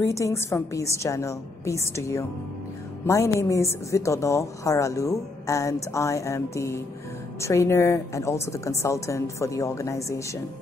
Greetings from Peace Channel. Peace to you. My name is Vitono Haralu, and I am the trainer and also the consultant for the organization.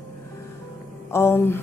Um,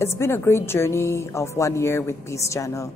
it's been a great journey of one year with Peace Channel,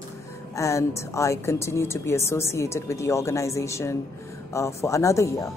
and I continue to be associated with the organization uh, for another year.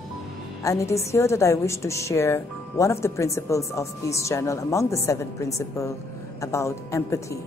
And it is here that I wish to share one of the principles of Peace Channel among the seven principles about empathy.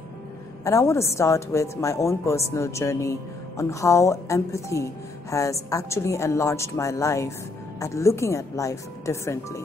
And I want to start with my own personal journey on how empathy has actually enlarged my life at looking at life differently.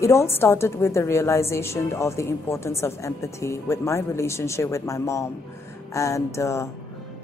It all started with the realization of the importance of empathy with my relationship with my mom. And uh,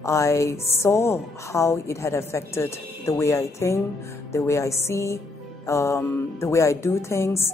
I saw how it had affected the way I think, the way I see, um, the way I do things.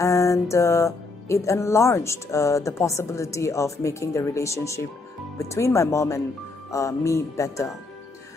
And uh, it enlarged uh, the possibility of making the relationship between my mom and uh, me better.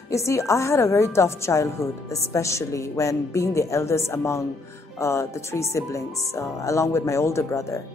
You see, I had a very tough childhood, especially when being the eldest among uh, the three siblings, uh, along with my older brother.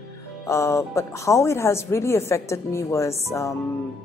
Uh, but how it has really affected me was um,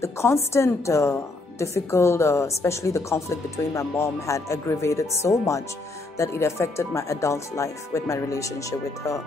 the constant uh, difficult, especially the conflict between my mom, had aggravated so much that it affected my adult life with my relationship with her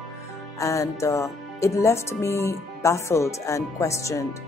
and uh, it left me baffled and questioned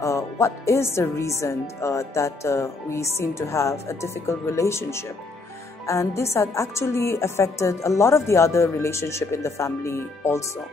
uh, what is the reason uh, that uh, we seem to have a difficult relationship? And this had actually affected a lot of the other relationship in the family also.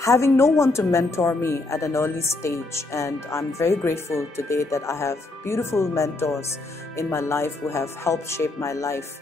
Having no one to mentor me at an early stage and i'm very grateful today that i have beautiful mentors in my life who have helped shape my life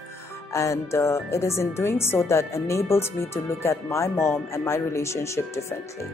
and uh, it is in doing so that enables me to look at my mom and my relationship differently.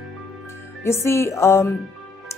You see, um,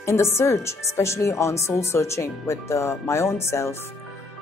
in the search, especially on soul searching with uh, my own self,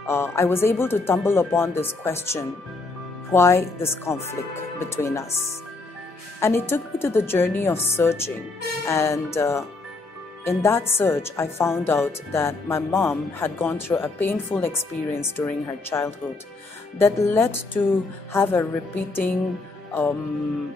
uh, I was able to tumble upon this question why this conflict between us? And it took me to the journey of searching. And uh, in that search, I found out that my mom had gone through a painful experience during her childhood that led to have a repeating um,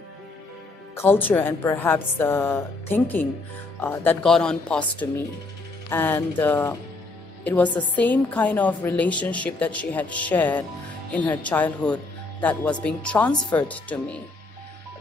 culture and perhaps uh, thinking uh, that got on passed to me. And uh, it was the same kind of relationship that she had shared in her childhood that was being transferred to me.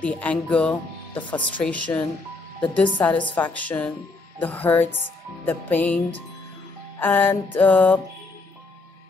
The anger, the frustration, the dissatisfaction, the hurts, the pain. And uh,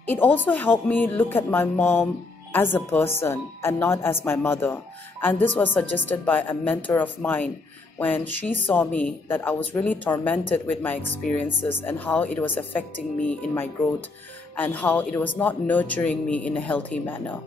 it also helped me look at my mom as a person and not as my mother. And this was suggested by a mentor of mine when she saw me that I was really tormented with my experiences and how it was affecting me in my growth and how it was not nurturing me in a healthy manner.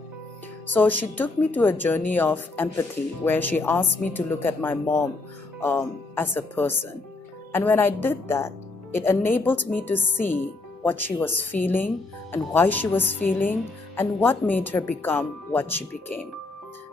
So she took me to a journey of empathy where she asked me to look at my mom um, as a person. And when I did that, it enabled me to see what she was feeling and why she was feeling and what made her become what she became.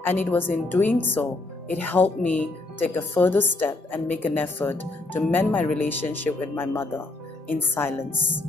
And it was in doing so, it helped me take a further step and make an effort to mend my relationship with my mother in silence.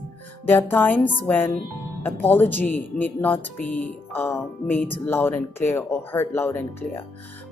There are times when apology need not be uh, made loud and clear or heard loud and clear,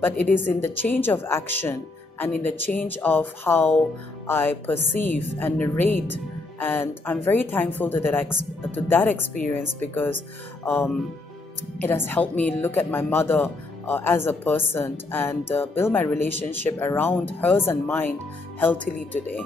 but it is in the change of action and in the change of how I perceive and narrate and I'm very thankful to that ex- to that experience because um, it has helped me look at my mother uh, as a person and uh, build my relationship around hers and mine healthily today.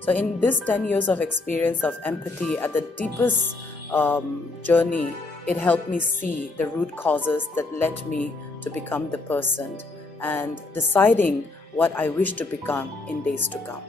So, in this 10 years of experience of empathy at the deepest um, journey, it helped me see the root causes that led me to become the person and deciding what I wish to become in days to come.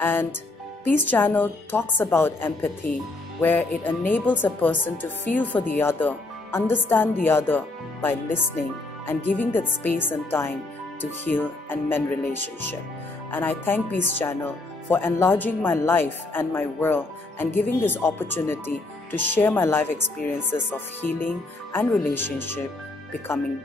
And Peace Channel talks about empathy, where it enables a person to feel for the other, understand the other by listening and giving that space and time to heal and mend relationship. And I thank Peace Channel for enlarging my life and my world and giving this opportunity to share my life experiences of healing and relationship becoming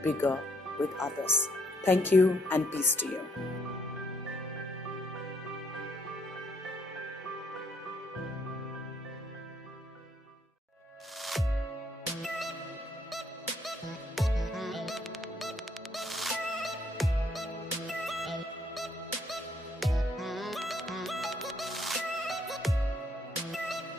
bigger with others. Thank you and peace to you.